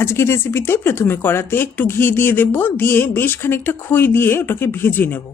আজকের রেসিপিতে প্রথমে কড়াতে একটু ঘি দিয়ে দেব, দিয়ে বেশ খানিকটা খই দিয়ে ওটাকে ভেজে নেব।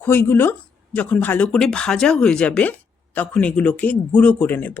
খইগুলো যখন ভালো করে ভাজা হয়ে যাবে, তখন এগুলোকে গুঁড়ো করে নেব।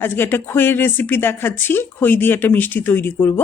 আজকে একটা খইয়ের রেসিপি দেখাচ্ছি, খই দিয়ে একটা মিষ্টি তৈরি করব।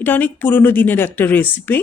এটা অনেক পুরনো দিনের একটা রেসিপি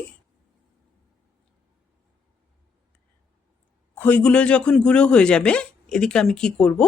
খইগুলো যখন গুঁড়ো হয়ে যাবে, এদিকে আমি কি করব?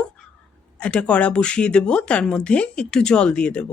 একটা কড়া বসিয়ে দেব, তার মধ্যে একটু জল দিয়ে দেব।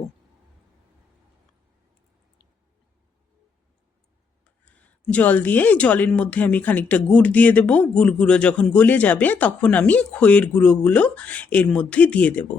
জল দিয়ে জলের মধ্যে আমি খানিকটা গুড় দিয়ে দেব। গুড় গুঁড়ো যখন গলে যাবে, তখন আমি খইয়ের গুঁড়োগুলো এর মধ্যে দিয়ে দেব।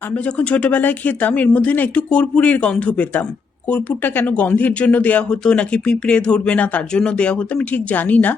আমরা যখন ছোটবেলায় খেতাম, এর মধ্যে না একটু কর্পূরের গন্ধ পেতাম। কর্পূরটা কেন গন্ধের জন্য দেয়া হতো, নাকি পিঁপড়ে ধরবে না, তার জন্য দেয়া হতো, আমি ঠিক জানি না।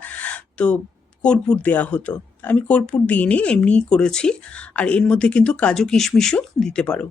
তো কর্পূর দেয়া হতো। আমি কর্পূর দিইনি, এমনিই করেছি। আর এর মধ্যে কিন্তু কাজু কিশমিশও দিতে পারো।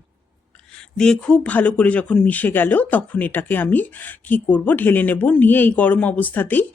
দিয়ে খুব ভালো করে যখন মিশে গেল, তখন এটাকে আমি কি করব, ঢেলে নেব। নিয়ে এই গরম অবস্থাতেই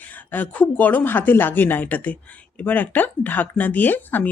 খুব গরম হাতে লাগে না এটাতে। এবার একটা ঢাকনা দিয়ে আমি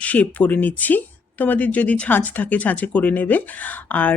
শেপ করে নিচ্ছি। তোমাদের যদি ছাঁচ থাকে, ছাঁচে করে নেবে। আর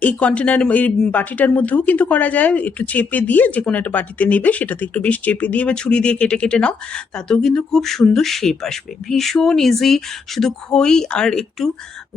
এই কন্টেনার এই বাটিটার মধ্যেও কিন্তু করা যায়। একটু চেপে দিয়ে যে কোনো একটা বাটিতে নেবে, সেটাতে একটু বেশ চেপে দিয়ে বা ছুরি দিয়ে কেটে কেটে নাও, তাতেও কিন্তু খুব সুন্দর শেপ আসবে। ভীষণ ইজি শুধু খই আর একটু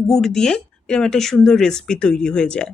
গুড় দিয়ে এরকম একটা সুন্দর রেসিপি তৈরি হয়ে যায়।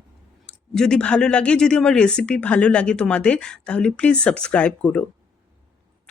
যদি ভালো লাগে, যদি আমার রেসিপি ভালো লাগে তোমাদের, তাহলে প্লিজ সাবস্ক্রাইব করো।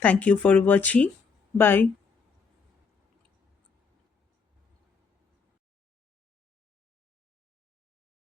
Thank you for watching bye